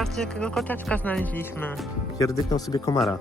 Patrzcie, jakiego koteczka znaleźliśmy. Pierdyknął sobie komara.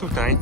Tutaj.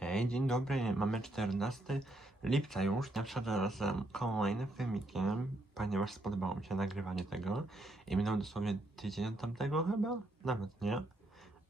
Hej, dzień dobry. Mamy 14 lipca już. Ja z kolejnym filmikiem, ponieważ spodobało mi się nagrywanie tego. I minął dosłownie tydzień od tamtego chyba? Nawet nie.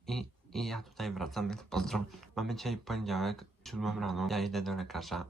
I, I ja tutaj wracam, więc pozdro. Mamy dzisiaj poniedziałek, 7 rano. Ja idę do lekarza,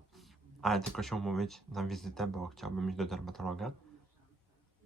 ale tylko się umówić na wizytę, bo chciałbym iść do dermatologa.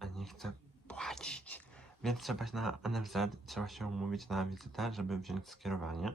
A nie chcę płacić. Więc trzeba iść na NFZ, trzeba się umówić na wizytę, żeby wziąć skierowanie.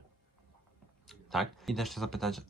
Tak. Idę jeszcze zapytać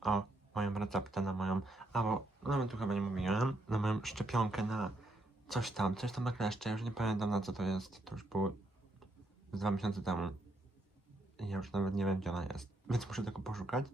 o moją receptę na moją, a bo nawet tu chyba nie mówiłem, na moją szczepionkę na coś tam, coś tam na kleszcze, już nie pamiętam na co to jest, to już było z dwa miesiące temu. I ja już nawet nie wiem gdzie ona jest, więc muszę tego poszukać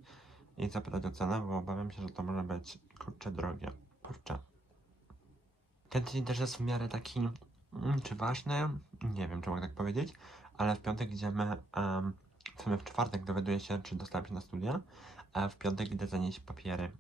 i zapytać o cenę, bo obawiam się, że to może być kurczę drogie. Kurczę. Ten tydzień też jest w miarę taki, mm, czy ważny? Nie wiem, czy mogę tak powiedzieć, ale w piątek idziemy, um, w sumie w czwartek dowiaduję się, czy dostałem się na studia, a w piątek idę zanieść papiery.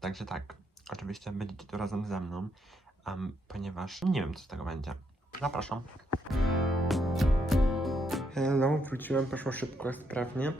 Także tak, oczywiście będziecie tu razem ze mną, um, ponieważ nie wiem, co z tego będzie. Zapraszam. Hello, wróciłem, poszło szybko, sprawnie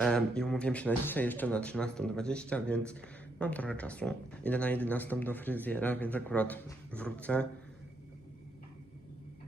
um, i umówiłem się na dzisiaj jeszcze na 13.20, więc mam trochę czasu. Idę na 11 do fryzjera, więc akurat wrócę,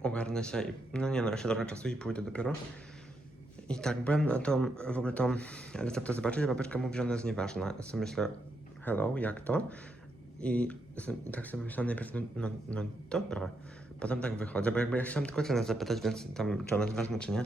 ogarnę się i no nie no, jeszcze trochę czasu i pójdę dopiero. I tak, byłem na tą, w ogóle tą receptę zobaczyć, babeczka mówi, że ona jest nieważna. Ja sobie myślę, hello, jak to? I, i tak sobie myślałem najpierw, no, no, no dobra. Potem tak wychodzę, bo jakby ja chciałem tylko cenę zapytać, więc tam, czy ona jest ważna, czy nie.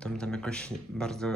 To mi tam jakoś bardzo,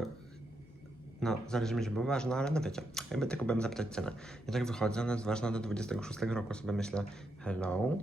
no, zależy mi, żeby ważna, ale no wiecie, jakby tylko byłem zapytać cenę. I tak wychodzę, ona jest ważna do 26 roku, sobie myślę, hello,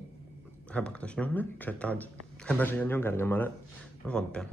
chyba ktoś nie umie czytać. Chyba, że ja nie ogarniam, ale wątpię.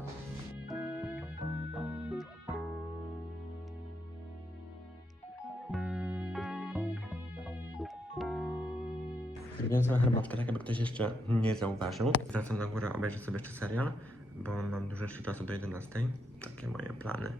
Więc mam herbatkę, tak jakby ktoś jeszcze nie zauważył. Wracam na górę, obejrzę sobie jeszcze serial, bo mam dużo jeszcze czasu do 11. Takie moje plany.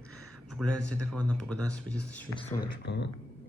W ogóle jest taka ładna pogoda, świeci, świeci słoneczko,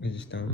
gdzieś tam.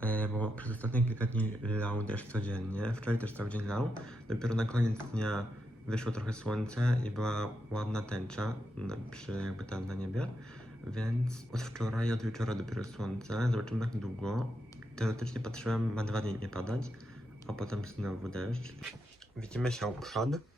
E, bo przez ostatnie kilka dni lał deszcz codziennie. Wczoraj też cały dzień lał. Dopiero na koniec dnia wyszło trochę słońce i była ładna tęcza na, przy jakby tam na niebie. Więc od wczoraj, od wieczora dopiero słońce. Zobaczymy jak długo. Teoretycznie patrzyłem, ma dwa dni nie padać, a potem znowu deszcz. Widzimy się przed.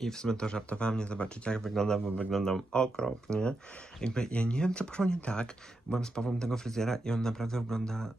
I w sumie to żartowałem, nie zobaczycie jak wygląda, bo wyglądam okropnie. Jakby ja nie wiem co poszło nie tak. Byłem z Pawłem tego fryzjera i on naprawdę wygląda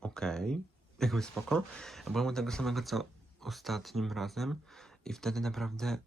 okej. Jakby spoko. Byłem u tego samego co ostatnim razem i wtedy naprawdę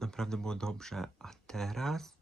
naprawdę było dobrze. A teraz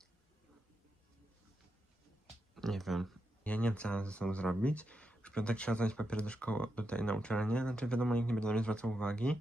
nie wiem. Ja nie wiem co mam ze sobą zrobić. W piątek trzeba znaleźć papier do szkoły tutaj na uczelnię. Znaczy wiadomo, nikt nie będzie na mnie zwracał uwagi.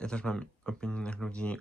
Ja też mam opinię innych ludzi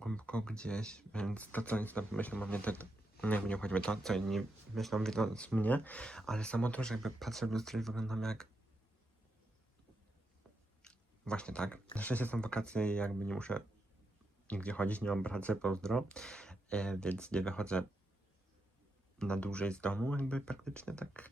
głęboko gdzieś, więc to co oni sobie myślą o mnie, to to jakby nie o to, co inni myślą widząc mnie, ale samo to, że jakby patrzę w lustro i wyglądam jak Właśnie tak. Na szczęście są wakacje i jakby nie muszę nigdzie chodzić, nie mam pracy, pozdro, e, więc nie wychodzę na dłużej z domu, jakby praktycznie tak.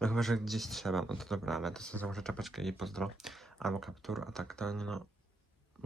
No chyba, że gdzieś trzeba, no to dobra, ale to sobie założę czapeczkę i pozdro, albo kaptur, a tak to no, no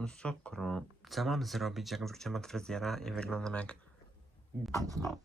sokro. Co mam zrobić, jak wróciłem od fryzjera i wyglądam jak gówno?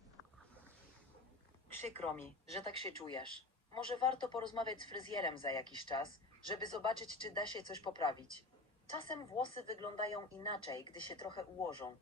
Przykro mi, że tak się czujesz. Może warto porozmawiać z fryzjerem za jakiś czas, żeby zobaczyć, czy da się coś poprawić. Czasem włosy wyglądają inaczej, gdy się trochę ułożą.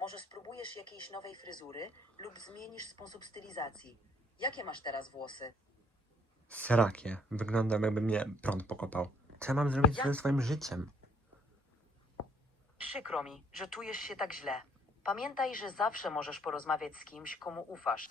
Może spróbujesz jakiejś nowej fryzury lub zmienisz sposób stylizacji. Jakie masz teraz włosy? Srakie. Wyglądam jakby mnie prąd pokopał. Co mam zrobić ze swoim życiem? Przykro mi, że czujesz się tak źle. Pamiętaj, że zawsze możesz porozmawiać z kimś, komu ufasz.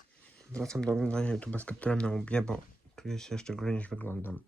Wracam do oglądania YouTube z kapturem na łbie, bo czuję się jeszcze gorzej niż wyglądam.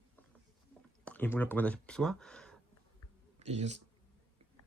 I w ogóle pogoda się psuła. I jest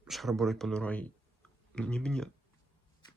szaroboro i ponuro i niby nie...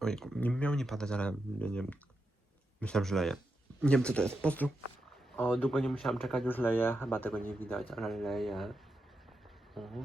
Ojejku, niby miało nie padać, ale nie, nie wiem. Myślałem, że leje. Nie wiem co to jest. Pozdrów. O, długo nie musiałam czekać, już leje. Chyba tego nie widać, ale leje. Mhm.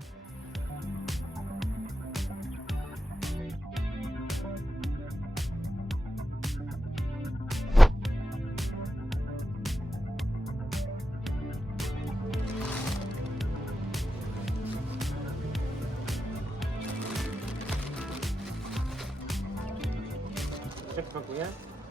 Jak smakuje?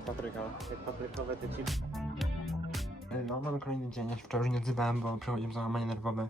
Papryka. Jak paprykowe te chipsy. No, mamy kolejny dzień. Ja się wczoraj już nie odzywałem, bo przechodziłem załamanie nerwowe.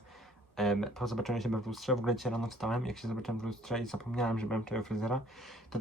Em, po zobaczeniu siebie w lustrze, w ogóle dzisiaj rano wstałem, jak się zobaczyłem w lustrze i zapomniałem, że byłem wczoraj u to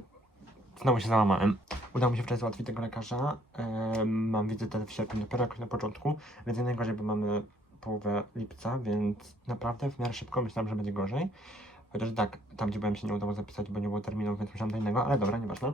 znowu się załamałem. Udało mi się wczoraj załatwić tego lekarza. Em, mam wizytę w sierpniu dopiero na początku, więc nie najgorzej, bo mamy połowę lipca, więc naprawdę w miarę szybko myślałem, że będzie gorzej. Chociaż tak, tam gdzie byłem się nie udało zapisać, bo nie było terminu, więc myślałem do innego, ale dobra, nieważne.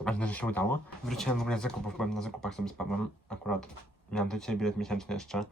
Ważne, że się udało. Wróciłem w ogóle z zakupów, byłem na zakupach, sobie spałem. Akurat miałem do dzisiaj bilet miesięczny jeszcze,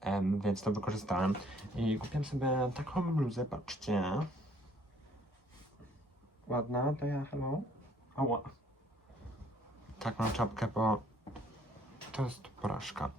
em, więc to wykorzystałem. I kupiłem sobie taką bluzę, patrzcie. Ładna, to ja, hello? Ała. Taką czapkę, bo to jest porażka.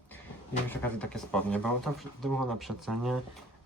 I przy okazji takie spodnie, bo to przy- było na przecenie,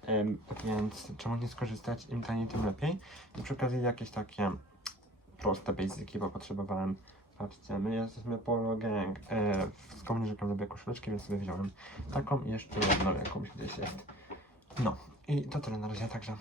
em, więc czemu nie skorzystać, im taniej, tym lepiej. I przy okazji jakieś takie proste basiki, bo potrzebowałem Patrzcie, my jesteśmy Polo Gang. E, z komuniżekiem lubię koszuleczki, więc sobie wziąłem taką i jeszcze jedną jakąś gdzieś jest. No i to tyle na razie, także.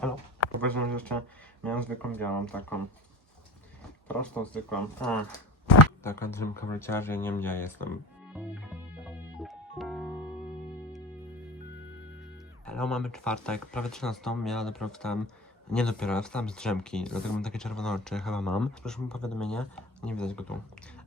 Halo. Powiedziałem, że jeszcze miałem zwykłą białą taką. Prostą, zwykłą. A. Taka drzemka wleciała, że nie wiem jestem. Hello, mamy czwartek, prawie 13, ja dopiero wstałem, nie dopiero, ja wstałem z drzemki, dlatego mam takie czerwone oczy, chyba mam. Proszę mi powiadomienie, nie widać go tu,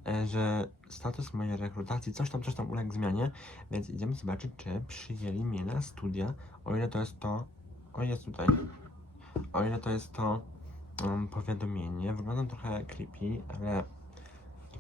e, że status mojej rekrutacji, coś tam, coś tam uległ zmianie, więc idziemy zobaczyć, czy przyjęli mnie na studia, o ile to jest to, o jest tutaj, o ile to jest to um, powiadomienie, wygląda trochę creepy, ale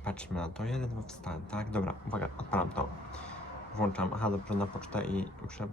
patrzmy na to, ja ledwo wstałem, tak? Dobra, uwaga, odpalam to, włączam, aha, dopiero na pocztę i muszę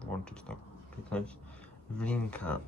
włączyć to, kliknąć w linka.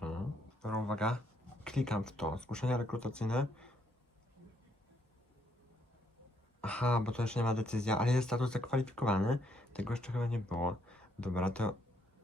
Co? Dobra, uwaga, klikam w to, zgłoszenia rekrutacyjne. Aha, bo to jeszcze nie ma decyzja, ale jest status zakwalifikowany. Tego jeszcze chyba nie było. Dobra, to...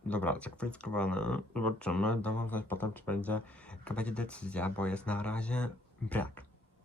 Dobra, zakwalifikowany. Zobaczymy. Dam wam znać potem, czy będzie... Jaka będzie decyzja, bo jest na razie brak.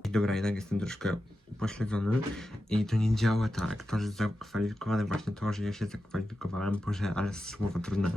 Dobra, jednak jestem troszkę upośledzony i to nie działa tak. To, że zakwalifikowany właśnie to, że ja się zakwalifikowałem, boże, ale słowo trudne.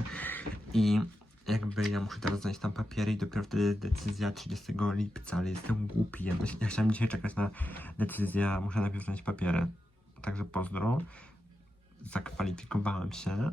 I jakby ja muszę teraz znaleźć tam papiery i dopiero wtedy decyzja 30 lipca, ale jestem głupi. Ja, myśl- ja chciałem dzisiaj czekać na decyzję, muszę najpierw znaleźć papiery. Także pozdro. Zakwalifikowałem się.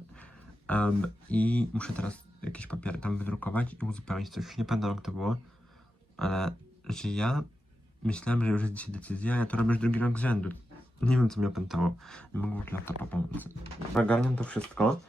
Em, I muszę teraz jakieś papiery tam wydrukować i uzupełnić coś. Już nie pamiętam jak to było, ale że ja myślałem, że już jest dzisiaj decyzja, ja to robię już drugi rok z rzędu. Nie wiem co mnie opętało. Nie mogę już laptopa pomóc. Ogarniam to wszystko.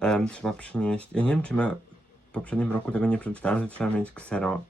Em, trzeba przynieść. Ja nie wiem, czy my w poprzednim roku tego nie przeczytałem, że trzeba mieć ksero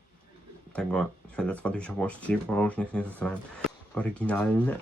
tego świadectwa dojrzałości, bo już niech nie zasrałem. Oryginalne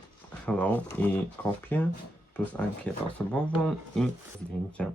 hello i kopię plus ankietę osobową i zdjęcie.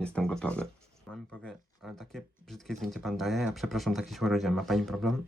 Jestem gotowy. Mam powie, ale takie brzydkie zdjęcie pan daje, ja przepraszam, takie się urodziłem. Ma pani problem?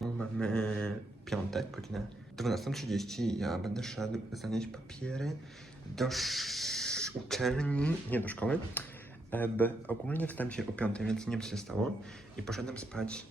Mamy piątek, godzinę 12.30. Ja będę szedł zanieść papiery do sz- uczelni, nie do szkoły. E, b- ogólnie wstałem się o 5, więc nie wiem się stało. I poszedłem spać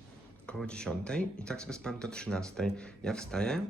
koło 10 i tak sobie spałem do 13. Ja wstaję,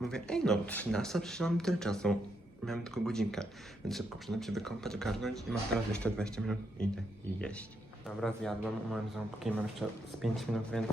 mówię, ej no, 13, przecież mam tyle czasu. Miałem tylko godzinkę, więc szybko przyszedłem się wykąpać, ogarnąć i mam teraz jeszcze 20 minut i idę jeść. Dobra, zjadłem, umyłem ząbki, mam jeszcze z 5 minut, więc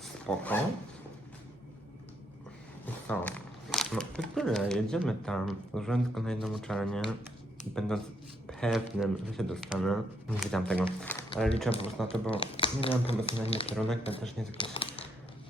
spoko. I co? No to tyle, jedziemy tam. Złożyłem tylko na jedną uczelnię będąc pewnym, że się dostanę, nie wiedziałem tego, ale liczę po prostu na to, bo nie miałem pomysłu na inny kierunek, ten też nie jest jakiś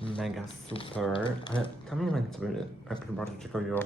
mega super, ale tam nie ma nic, co by jakoś bardzo ciekawiło.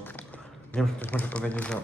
Wiem, że ktoś może powiedzieć, że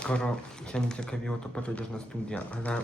skoro cię nie ciekawiło, to po co idziesz na studia, ale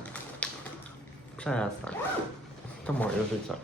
przestań. To moje życie.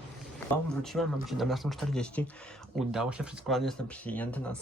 O, wróciłem, mam 17.40. Udało się wszystko ładnie, jestem przyjęty na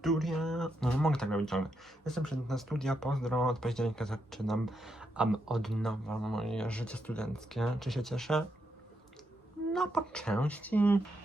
studia. No mogę tak robić ciągle. Jestem przyjęty na studia, pozdro, od października zaczynam um, od nowa moje życie studenckie. Czy się cieszę? No, po części.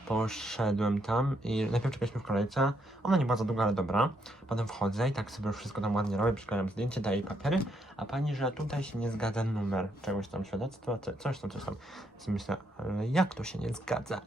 Poszedłem tam i najpierw czekaliśmy w kolejce. Ona nie była za długa, ale dobra. Potem wchodzę i tak sobie wszystko tam ładnie robię, przykładam zdjęcie, daję jej papiery, a pani, że tutaj się nie zgadza numer czegoś tam świadectwa, co- coś tam, coś tam. Więc myślę, ale jak to się nie zgadza?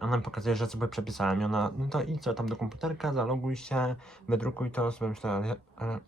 Ona mi pokazuje, że sobie przepisałem i ona, no to idź tam do komputerka, zaloguj się, wydrukuj to, sobie myślę, ale, ale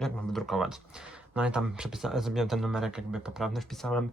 jak mam wydrukować? No i tam przepisałem, zrobiłem ten numerek jakby poprawny, wpisałem,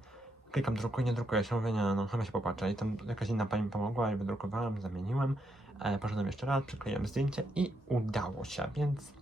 klikam drukuj, nie drukuję się, mówię, nie, no chyba się popatrzę. I tam jakaś inna pani pomogła i wydrukowałem, zamieniłem. E, poszedłem jeszcze raz, przykleiłem zdjęcie i udało się, więc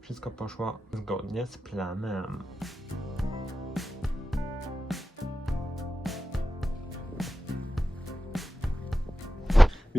wszystko poszło zgodnie z planem.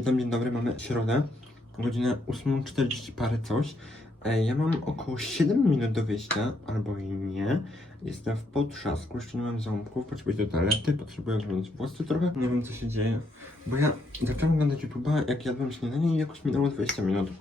Witam, dzień dobry, mamy środę, godzinę 8.40 parę coś. E, Ja mam około 7 minut do wyjścia, albo i nie. Jestem w potrzasku, jeszcze nie mam ząbków, potrzebuję do toalety, potrzebuję oglądać włosy trochę. Nie wiem co się dzieje, bo ja zacząłem oglądać YouTube'a jak jadłem śniadanie i jakoś minęło 20 minut.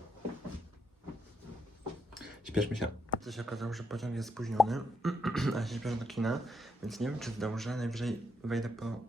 Śpieszmy się. Co się okazało, że pociąg jest spóźniony, a się śpieszę do kina, więc nie wiem czy zdążę, najwyżej wejdę po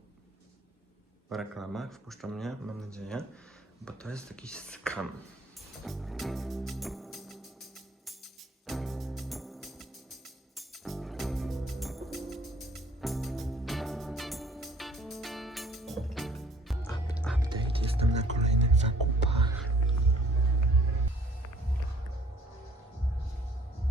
po reklamach, wpuszczą mnie, mam nadzieję, bo to jest jakiś skam.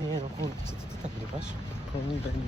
Nie no kurde, co ty, ty tak grywasz? Call me baby.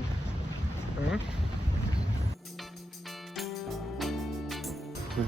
Hmm?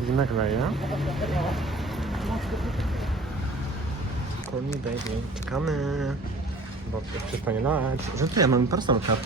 Widzimy kleja. Call me baby. Czekamy. Bo przecież panie lać. Że tu ja mam parasolka.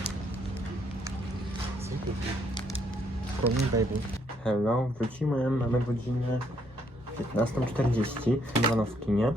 Call me baby. Hello, wróciłem. Mamy godzinę 15.40. Była w kinie.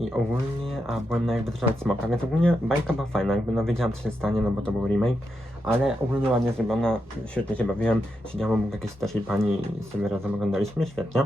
I ogólnie, a byłem na jakby trochę smoka, więc ogólnie bajka była fajna, jakby no wiedziałam co się stanie, no bo to był remake, ale ogólnie ładnie zrobiona, świetnie się bawiłem, siedziałam obok jakiejś starszej pani i sobie razem oglądaliśmy, świetnie.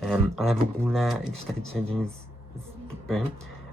Em, ale w ogóle jakiś taki dzisiaj dzień z, z dupy.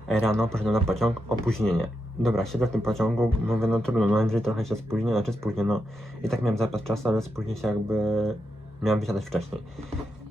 E, Rano poszedłem na pociąg, opóźnienie. Dobra, siedzę w tym pociągu, mówię, no trudno, no jeżeli trochę się spóźnię, znaczy spóźnię, no i tak miałem zapas czasu, ale spóźnię się jakby, miałem wysiadać wcześniej,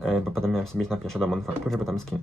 e, bo potem miałem sobie iść na pieszo do manufaktury, bo tam jest kino.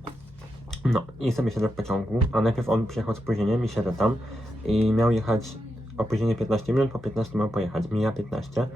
No i sobie siedzę w pociągu, a najpierw on przyjechał z opóźnieniem i siedzę tam i miał jechać opóźnienie 15 minut, po 15 miał pojechać, mija 15,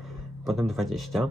potem 20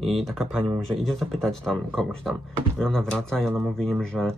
i taka pani mówi, że idzie zapytać tam kogoś tam. I ona wraca i ona mówi im, że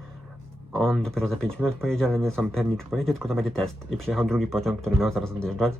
on dopiero za 5 minut pojedzie, ale nie są pewni czy pojedzie, tylko to będzie test. I przyjechał drugi pociąg, który miał zaraz odjeżdżać,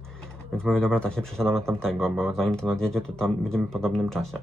więc mówię, dobra, to się przesiadam na tamtego, bo zanim ten odjedzie, to tam będziemy w podobnym czasie.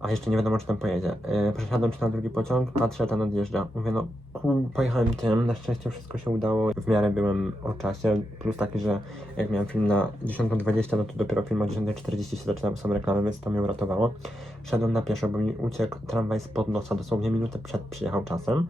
A jeszcze nie wiadomo, czy tam pojedzie. Yy, przesiadłem się na drugi pociąg, patrzę, ten odjeżdża. Mówię, no ku, pojechałem tym, na szczęście wszystko się udało. W miarę byłem o czasie, plus taki, że jak miałem film na 10.20, no to dopiero film o 10.40 się zaczynał, są reklamy, więc to mnie uratowało. Szedłem na pieszo, bo mi uciekł tramwaj spod nosa, dosłownie minutę przed przyjechał czasem.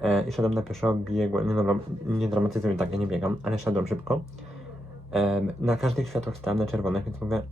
E, I szedłem na pieszo, biegłem, nie dobra, nie dramatyzuję tak, ja nie biegam, ale szedłem szybko. Em, na każdych światłach stałem na czerwonych, więc mówię,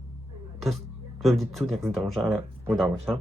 to jest to cud jak zdążę, ale udało się.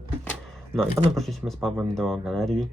No i potem poszliśmy z Pawłem do galerii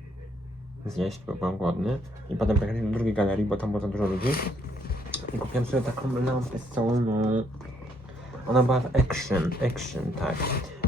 zjeść, bo byłem głodny. I potem pojechaliśmy do drugiej galerii, bo tam było za dużo ludzi. I kupiłem sobie taką lampę solną. Ona była w Action, Action, tak.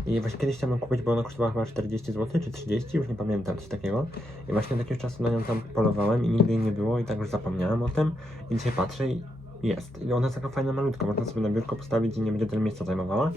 I właśnie kiedyś chciałem kupić, bo ona kosztowała chyba 40 zł czy 30, już nie pamiętam, coś takiego. I właśnie od jakiegoś czasu na nią tam polowałem i nigdy jej nie było i tak już zapomniałem o tym. I dzisiaj patrzę i jest. I ona jest taka fajna malutka, można sobie na biurko postawić i nie będzie tyle miejsca zajmowała.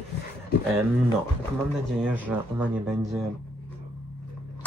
Em, no, tylko mam nadzieję, że ona nie będzie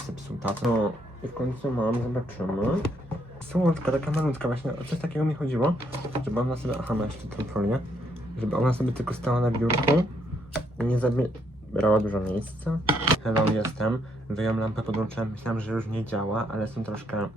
zepsuta. No i w końcu mam, zobaczymy. Słodka, taka malutka właśnie, o coś takiego mi chodziło, żeby ona sobie, aha, ma jeszcze tę folię, żeby ona sobie tylko stała na biurku i nie zabierała dużo miejsca. Hello, jestem. Wyjąłem lampę, podłączyłem, myślałem, że już nie działa, ale jestem troszkę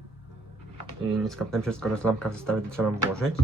i nie skapnąłem się, skoro jest lampka w zestawie, to trzeba włożyć.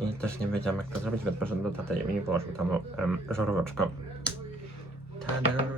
I też nie wiedziałem jak to zrobić, więc poszedłem do taty i mi włożył tam um, żaróweczko. Tada!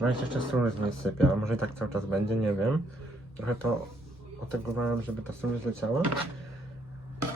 No i jeszcze sól z niej sypie, a może i tak cały czas będzie, nie wiem. Trochę to otegowałem, żeby ta sól zleciała.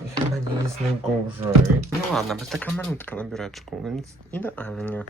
I chyba nie jest najgorzej. No ładna, bo jest taka malutka na biureczku, więc idealnie.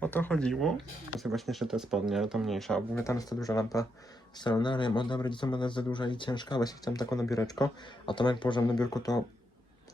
O to chodziło. To właśnie jeszcze te spodnie, ale to mniejsza. Ogólnie tam jest ta duża lampa solna, ale o dobra, jest za duża i ciężka, właśnie chciałem taką na biureczko. A to jak położyłem na biurku, to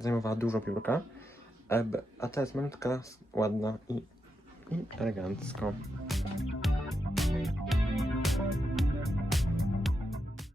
zajmowała dużo biurka. Eb, A ta jest malutka, ładna i, i elegancko.